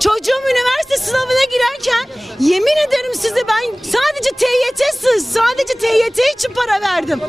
Çocuğum üniversite sınavına girerken yemin ederim size ben sadece TYT sız, sadece TYT için para verdim.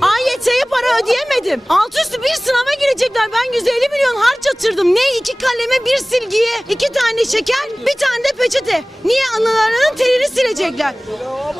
AYT'ye para ödeyemedim. Alt üstü bir sınava girecekler. Ben 150 milyon harç yatırdım. Ne? iki kaleme, bir silgiye, iki tane şeker, bir tane de peçete. Niye? Analarının terini silecekler.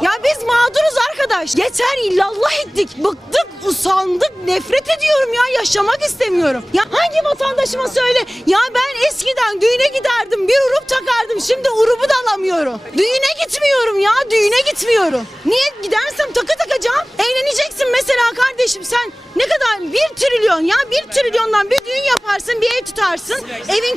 Ya biz mağduruz arkadaş. Yeter illallah ettik. Bıktık, usandık, nefret ediyorum ya. Yaşamak istemiyorum. Ya hangi vatandaşıma söyle. Ya ben eskiden düğüne giderdim. Bir urup takardım. Şimdi urubu da alamıyorum. Düğüne gitmiyorum ya. Düğüne gitmiyorum. Niye gidersem takı takacağım. Eğleneceksin mesela kardeşim sen. Ne kadar? Bir trilyon ya. Bir trilyondan bir düğün yaparsın, bir ev tutarsın. Evin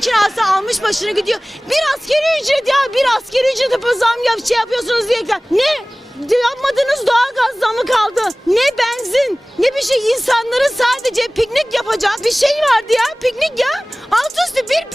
kirası almış başını gidiyor. Bir askeri ücret ya. Bir askeri ücrete zam yap, şey yapıyorsunuz diye. Ne? Yapmadığınız doğalgaz zamı kaldı. Ne benzin, ne bir şey. İnsanların sadece piknik yapacağı bir şey vardı ya. Piknik ya. Alt üstü bir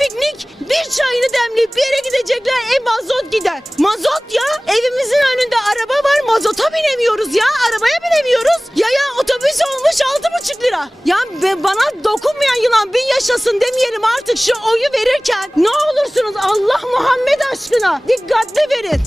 çayını demleyip bir yere gidecekler. E mazot gider. Mazot ya. Evimizin önünde araba var. Mazota binemiyoruz ya. Arabaya binemiyoruz. Ya ya otobüs olmuş altı buçuk lira. Ya be- bana dokunmayan yılan bin yaşasın demeyelim artık şu oyu verirken. Ne olursunuz Allah Muhammed aşkına dikkatli verin.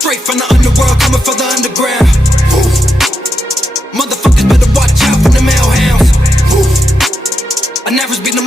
Straight from the underworld, coming for the underground. Motherfuckers better watch out for the mail hounds. I never been